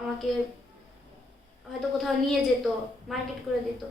আমাকে হয়তো কোথাও নিয়ে যেত মার্কেট করে দিত।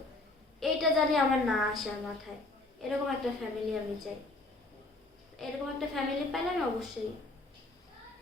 এইটা জানি আমার না আসে আর মাথায়। এরকম একটা ফ্যামিলি আমি চাই। এরকম একটা ফ্যামিলি পাইলে আমি অবশ্যই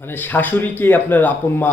মানে শাশুড়িকে আপনার আপন মা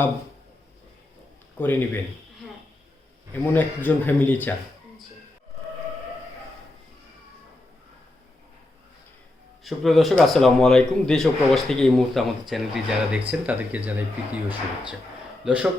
করে নেবেন? হ্যাঁ। এমন একজন ফ্যামিলি চান? সুপ্রিয় দর্শক আসসালামু আলাইকুম। দেশ ও প্রবাস থেকে এই মুহূর্তে আমাদের চ্যানেলটি যারা দেখছেন তাদেরকে জানাই প্রীতি ও শুভেচ্ছা। দর্শক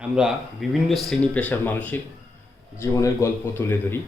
আমরা বিভিন্ন শ্রেণি পেশার মানুষের জীবনের গল্প তুলে ধরি।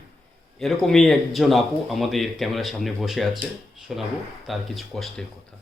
এরকমই একজন আপু আমাদের ক্যামেরার সামনে বসে আছে। শোনাবো তার কিছু কষ্টের কথা।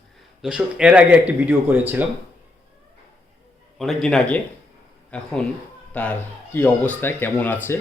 দর্শক এর আগে একটি ভিডিও করেছিলাম অনেক দিন আগে। এখন তার কি অবস্থায় কেমন আছে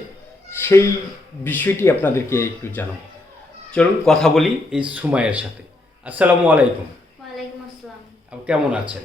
সেই বিষয়টি আপনাদেরকে একটু জানাব। চলুন কথা বলি এই সুমাইয়ের সাথে। আসসালামু আলাইকুম। ওয়ালাইকুম আসসালাম। কেমন আছেন?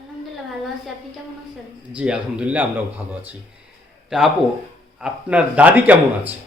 আলহামদুলিল্লাহ ভালো আছি। আপনি কেমন আছেন জি আলহামদুলিল্লাহ আমরাও ভালো আছি। তা আপু আপনার দাদি কেমন আছে?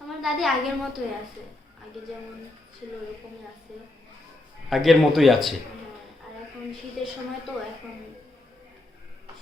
আমার দাদি আগের মতোই আছে। আগে যেমন ছিল ওরকমই আছে। আগের মতোই আছে? হ্যাঁ, আর এখন শীতের সময় তো এখন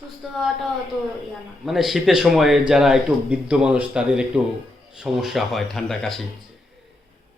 সুস্থ হওয়াটাও অত ইয়া না। মানে শীতের সময়ে যারা একটু বৃদ্ধ মানুষ তাদের একটু সমস্যা হয় ঠান্ডা কাশি।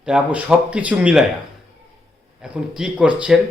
তা আপু সব কিছু মিলায়া এখন কি করছেন?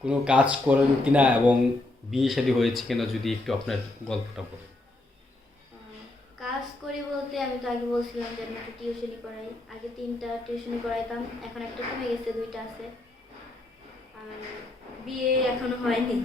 কোনো কাজ করেন কিনা? এবং বিয়ে শাদী হয়েছে কিনা যদি একটু আপনার গল্পটা বলেন। কাজ করি বলতে আমি তো আগে বলছিলাম যে আমি টিউশনি করাই আগে তিনটা টিউশনি করাইতাম এখন একটা কমে গেছে দুইটা আছে। আর বিয়ে এখনও হয়নি।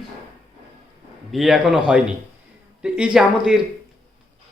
বিয়ে এখনও হয়নি। তো এই যে আমাদের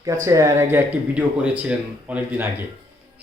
কাছে এর আগে একটি ভিডিও করেছিলেন অনেক দিন আগে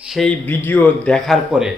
সেই ভিডিও দেখার পরে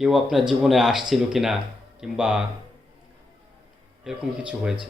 কেউ আপনার জীবনে আসছিল কিনা কিংবা এরকম কিছু হয়েছে?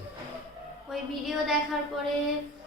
ওই ভিডিও দেখার পরে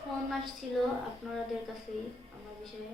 ফোন আসছিল আপনাদের কাছেই, আমার বিষয়ে।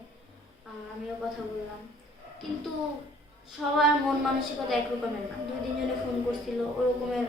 আমিও কথা বললাম। কিন্তু সবার মন মানসিকতা একরকমের না। দুই তিনজনে ফোন করছিল, ওরকমের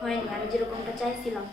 হয়নি। আমি যেরকমটা চাইছিলাম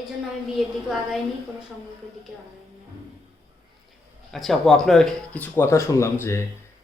এই জন্য আমি বিয়ের দিকেও আগাইনি, কোনো সম্পর্কের দিকেও আগাইনি। আচ্ছা আপু, আপনার কিছু কথা শুনলাম যে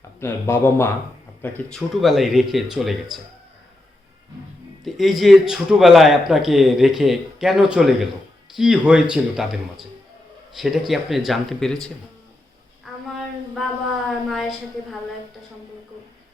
আপনার বাবা মা আপনাকে ছোটোবেলায় রেখে চলে গেছে। তো এই যে ছোটোবেলায় আপনাকে রেখে কেন চলে গেল? কি হয়েছিল তাদের মাঝে? সেটা কি আপনি জানতে পেরেছেন? আমার বাবা আর মায়ের সাথে ভালো একটা সম্পর্ক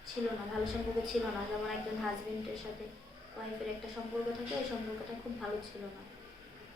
ছিল না ভালো সম্পর্ক ছিল না। যেমন একজন হাজবেন্ডের সাথে ওয়াইফের একটা সম্পর্ক থাকে ওই সম্পর্কটা খুব ভালো ছিল না।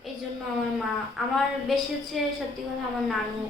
এই জন্য আমার মা আমার বেশি হচ্ছে সত্যি কথা আমার নানু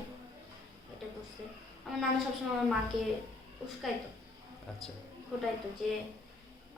এটা করছে। আমার নানু সবসময় আমার মাকে উস্কাইতো আচ্ছা। ফোটাইতো যে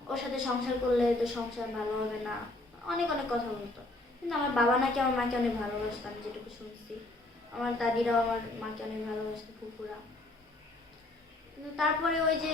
ওর সাথে সংসার করলে তো সংসার ভালো হবে না। অনেক অনেক কথা বলতো। কিন্তু আমার বাবা নাকি আমার মাকে অনেক ভালোবাসতো, আমি যেটুকু শুনছি। আমার দাদিরাও আমার মাকে অনেক ভালোবাসতো ফুপুরা কিন্তু তারপরে ওই যে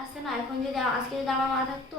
আসছে না, এখন যদি আজকে যদি আমার মা থাকতো,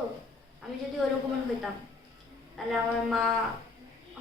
আমি যদি ওই রকমের হইতাম। তাহলে আমার মা,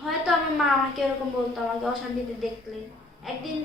হয়তো আমার মা আমাকে এরকম বলতো, আমাকে অশান্তিতে দেখলে। একদিন,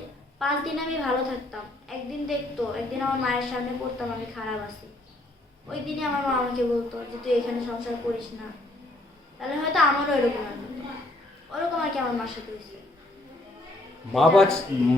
পাঁচ দিন আমি ভালো থাকতাম। একদিন দেখতো, একদিন আমার মায়ের সামনে পড়তাম, আমি খারাপ আছি। ওই দিনই আমার মা আমাকে বলতো যে, তুই এখানে সংসার করিস না। তাহলে হয়তো আমারও এরকম ওরকম আর কি আমার মার সাথে হয়েছে। মা বা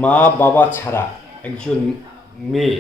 মা বাবা ছাড়া একজন মেয়ে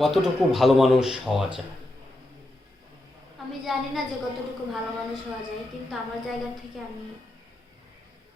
কতটুকু ভালো মানুষ হওয়া যায়? আমি জানি না যে কতটুকু ভালো মানুষ হওয়া যায় কিন্তু আমার জায়গা থেকে আমি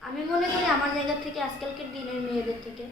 আমি মনে করি আমার জায়গা থেকে আজকালকার দিনের মেয়েদের থেকে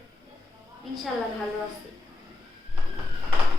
ইনশাল্লাহ ভালো আছি।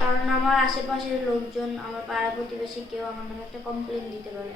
কারণ আমার আশেপাশের লোকজন আমার পাড়া প্রতিবেশী কেউ আমার নামে একটা কমপ্লেন দিতে পারে।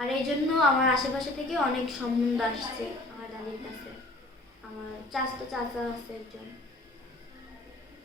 আর এই জন্য আমার আশেপাশে থেকে অনেক সম্বন্ধ আসছে আমার দাদির কাছে। আমার চাচতো চাচা আছে একজন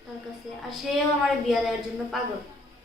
তার কাছে। আর সেও আমার বিয়া দেওয়ার জন্য পাগল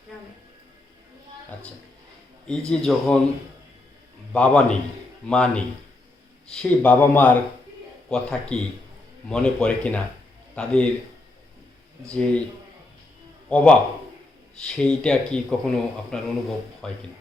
গ্রামে। আচ্ছা এই যে যখন বাবা নেই, মা নেই, সেই বাবা মার কথা কি মনে পড়ে কিনা? তাদের যে অভাব, সেইটা কি কখনো আপনার অনুভব হয় কিনা?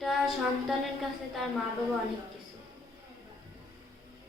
একটা সন্তানের কাছে তার মা বাবা অনেক কিছু।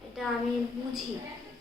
এটা আমি বুঝি,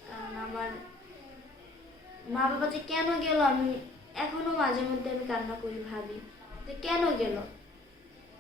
কারণ আমার মা বাবা যে কেন গেল, আমি এখনও মাঝে মধ্যে আমি কান্না করি, ভাবি যে কেন গেল?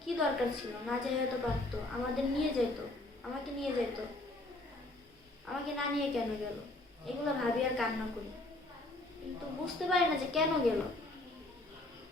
কি দরকার ছিল? না যাই হয়তো পারতো, আমাদের নিয়ে যেত, আমাকে নিয়ে যেত। আমাকে না নিয়ে কেন গেল? এগুলো ভাবি আর কান্না করি। কিন্তু বুঝতে পারি না যে কেন গেল অন- তখন তো অনেক ছোট ছিলাম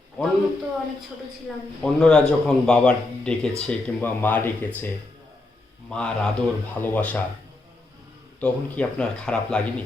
অন্যরা যখন বাবা ডেকেছে কিংবা মা ডেকেছে মার আদর ভালোবাসা তখন কি আপনার খারাপ লাগেনি?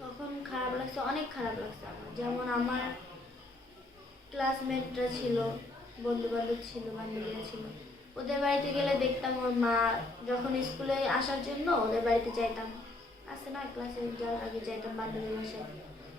তখন খারাপ লাগছে অনেক খারাপ লাগছে আমার। যেমন আমার ক্লাসমেটরা ছিল বন্ধু বান্ধব ছিল বান্ধবীরা ছিল। ওদের বাড়িতে গেলে দেখতাম ওর মা যখন স্কুলে আসার জন্য ওদের বাড়িতে যাইতাম। আসে না ক্লাসে যাওয়ার আগে যাইতাম বান্ধবীর বাসায়।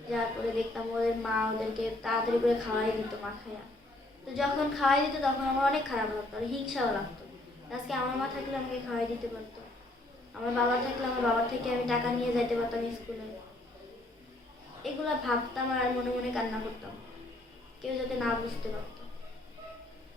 যাওয়ার পরে দেখতাম ওদের মা ওদেরকে তাড়াতাড়ি করে খাওয়াই দিত, মা খাইয়া। তো যখন খাওয়াই দিত তখন আমার অনেক খারাপ লাগতো আর হিংসাও লাগতো। আজকে আমার মা থাকলে আমাকে খাওয়াই দিতে পারতো। আমার বাবা থাকলে আমার বাবার থেকে আমি টাকা নিয়ে যাইতে পারতাম স্কুলে। এগুলো ভাবতাম আর মনে মনে কান্না করতাম। কেউ যাতে না বুঝতে পারতো।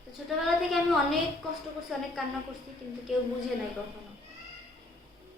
তো ছোটবেলা থেকে আমি অনেক কষ্ট করছি, অনেক কান্না করছি, কিন্তু কেউ বুঝে নাই কখনো।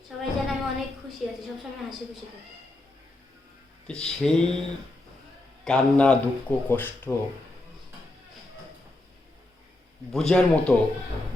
সবাই জানে আমি অনেক খুশি আছি, সবসময় হাসি খুশি থাকি। সেই কান্না দুঃখ কষ্ট বোঝার মতো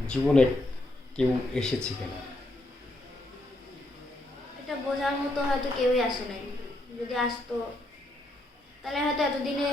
জীবনে কেউ এসেছে কিনা? এটা বোঝার মতো হয়তো কেউই আসে নাই। যদি আসতো তাহলে হয়তো এতদিনে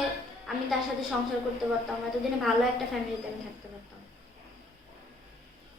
আমি তার সাথে সংসার করতে পারতাম এতদিনে ভালো একটা ফ্যামিলিতে আমি থাকতে পারতাম।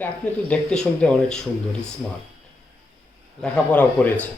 আপনি তো দেখতে শুনতে অনেক সুন্দর স্মার্ট লেখাপড়াও করেছেন।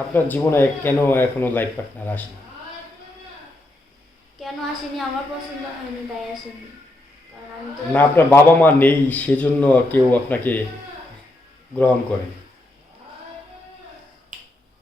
আপনার জীবনে কেন এখনও লাইফ পার্টনার আসেনি? কেন আসেনি? আমার পছন্দ হয়নি তাই আসেনি। না আপনার বাবা মা নেই সেজন্য কেউ আপনাকে গ্রহণ করে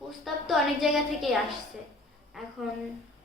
প্রস্তাব তো অনেক জায়গা থেকেই আসছে। এখন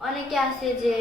অনেকে আছে যে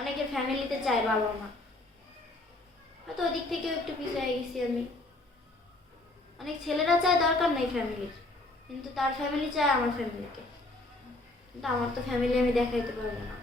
অনেকে ফ্যামিলিতে চায় বাবা মা হয়তো ওদিক থেকেও একটু পিছিয়ে গেছি আমি। অনেক ছেলেরা চায় দরকার নেই ফ্যামিলির কিন্তু তার ফ্যামিলি চায় আমার ফ্যামিলিকে কিন্তু আমার তো ফ্যামিলি আমি দেখাইতে পারব না।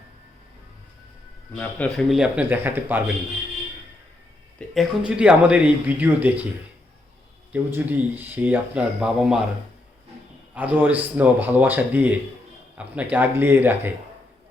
মানে আপনার ফ্যামিলি আপনি দেখাতে পারবেন না। তো এখন যদি আমাদের এই ভিডিও দেখে কেউ যদি সেই আপনার বাবা মার আদর স্নেহ ভালোবাসা দিয়ে আপনাকে আগলিয়ে রাখে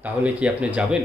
তাহলে কি আপনি যাবেন?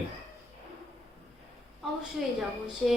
অবশ্যই যাব। সে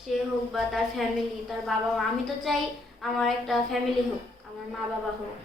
সে হোক বা তার ফ্যামিলি তার বাবা মা আমি তো চাই আমার একটা ফ্যামিলি হোক আমার মা বাবা হোক।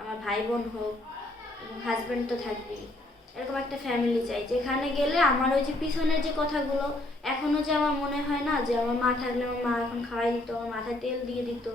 আমার ভাই বোন হোক এবং হাজব্যান্ড তো থাকবেই। এরকম একটা ফ্যামিলি চাই, যেখানে গেলে আমার ওই যে পিছনের যে কথাগুলো, এখনও যে আমার মনে হয় না যে আমার মা থাকলে আমার মা এখন খাওয়াই দিত, আমার মাথায় তেল দিয়ে দিত।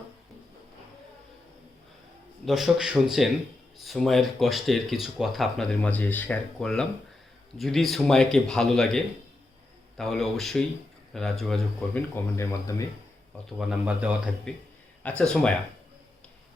দর্শক, শুনছেন? সুমায়ের কষ্টের কিছু কথা আপনাদের মাঝে শেয়ার করলাম। যদি সুমায়াকে ভালো লাগে, তাহলে অবশ্যই আপনারা যোগাযোগ করবেন কমেন্টের মাধ্যমে অথবা নাম্বার দেওয়া থাকবে। আচ্ছা সুমায়া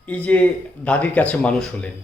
এই যে দাদির কাছে মানুষ হলেন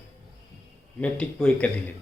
মেট্রিক পরীক্ষা দিলেন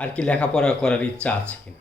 আর কি লেখাপড়া করার ইচ্ছা আছে কিনা?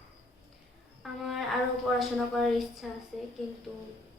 আমার আরও পড়াশোনা করার ইচ্ছা আছে কিন্তু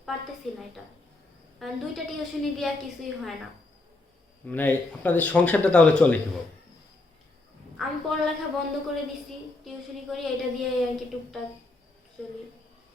পারতেছি না এটা। কারণ দুইটা টিউশনি দেওয়া কিছুই হয় না। মানে আপনাদের সংসারটা তাহলে চলে কীভাবে আমি পড়ালেখা বন্ধ করে দিছি টিউশনি করি এটা দিয়ে আর কি টুকটাক চলি।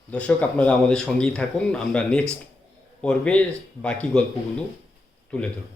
দর্শক আপনারা আমাদের সঙ্গেই থাকুন আমরা নেক্সট পর্বে বাকি গল্পগুলো তুলে ধরব।